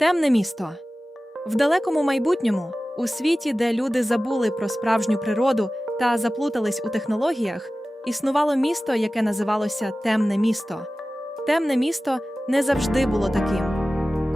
Темне місто. В далекому майбутньому, у світі, де люди забули про справжню природу та заплутались у технологіях, існувало місто, яке називалося Темне місто. Темне місто не завжди було таким.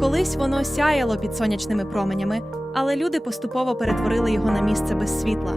Колись воно сяяло під сонячними променями, але люди поступово перетворили його на місце без світла,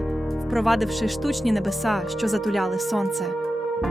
впровадивши штучні небеса, що затуляли сонце.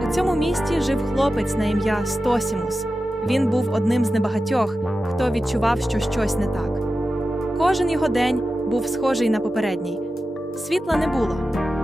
У цьому місті жив хлопець на ім'я Стосімус. Він був одним з небагатьох, хто відчував, що щось не так. Кожен його день був схожий на попередній. Світла не було,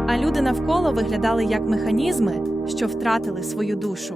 а люди навколо виглядали як механізми, що втратили свою душу.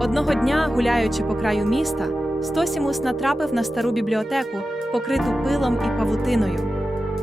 Одного дня, гуляючи по краю міста, Стосімус натрапив на стару бібліотеку, покриту пилом і павутиною.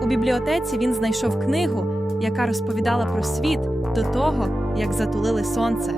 У бібліотеці він знайшов книгу, яка розповідала про світ до того, як затулили сонце.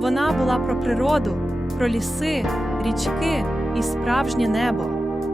Вона була про природу, про ліси, річки і справжнє небо.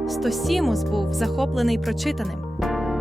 Стосімус був захоплений прочитаним.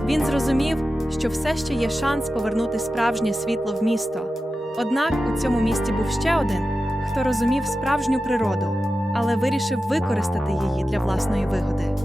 Він зрозумів, що все ще є шанс повернути справжнє світло в місто. Однак у цьому місті був ще один, хто розумів справжню природу, але вирішив використати її для власної вигоди.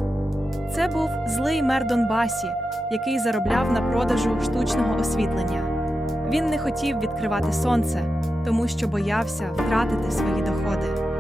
Це був злий мер Донбасі, який заробляв на продажу штучного освітлення. Він не хотів відкривати сонце, тому що боявся втратити свої доходи.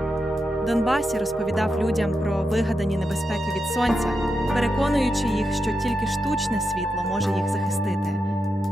Донбасі розповідав людям про вигадані небезпеки від сонця, переконуючи їх, що тільки штучне світло може їх захистити.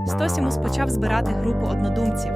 Стосімус почав збирати групу однодумців.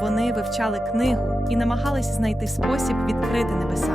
Вони вивчали книгу і намагались знайти спосіб відкрити небеса.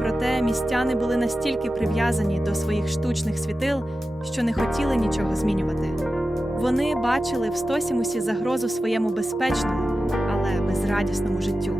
Проте містяни були настільки прив'язані до своїх штучних світил, що не хотіли нічого змінювати. Вони бачили в Стосімусі загрозу своєму безпечному, але безрадісному життю.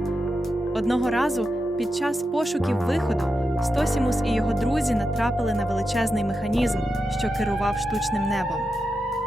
Одного разу, під час пошуків виходу, Стосімус і його друзі натрапили на величезний механізм, що керував штучним небом.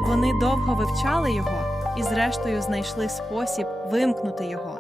Вони довго вивчали його і, зрештою, знайшли спосіб вимкнути його.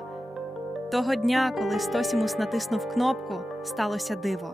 Того дня, коли Стосімус натиснув кнопку, сталося диво.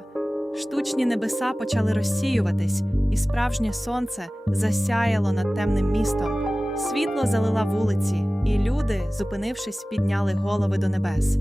Штучні небеса почали розсіюватись, і справжнє сонце засяяло над темним містом. Світло залила вулиці, і люди, зупинившись, підняли голови до небес.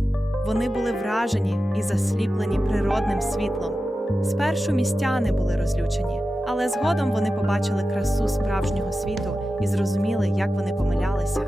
Вони були вражені і засліплені природним світлом. Спершу містяни були розлючені, але згодом вони побачили красу справжнього світу і зрозуміли, як вони помилялися.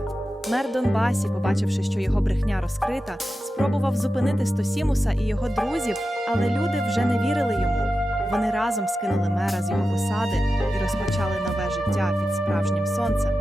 Мер Донбасі, побачивши, що його брехня розкрита, спробував зупинити Стосімуса і його друзів, але люди вже не вірили йому. Вони разом скинули мера з його посади і розпочали нове життя під справжнім сонцем.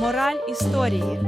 Мораль історії: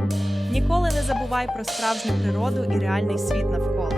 ніколи не забувай про справжню природу і реальний світ навколо.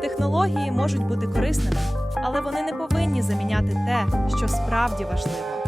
Технології можуть бути корисними, але вони не повинні заміняти те, що справді важливо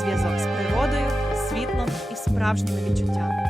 зв'язок з природою, світлом і справжніми відчуттями.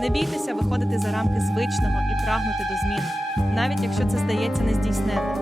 Не бійтеся виходити за рамки звичного і прагнути до змін, навіть якщо це здається нездійсненним.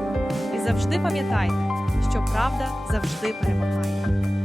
І завжди пам'ятайте, що правда завжди перемагає.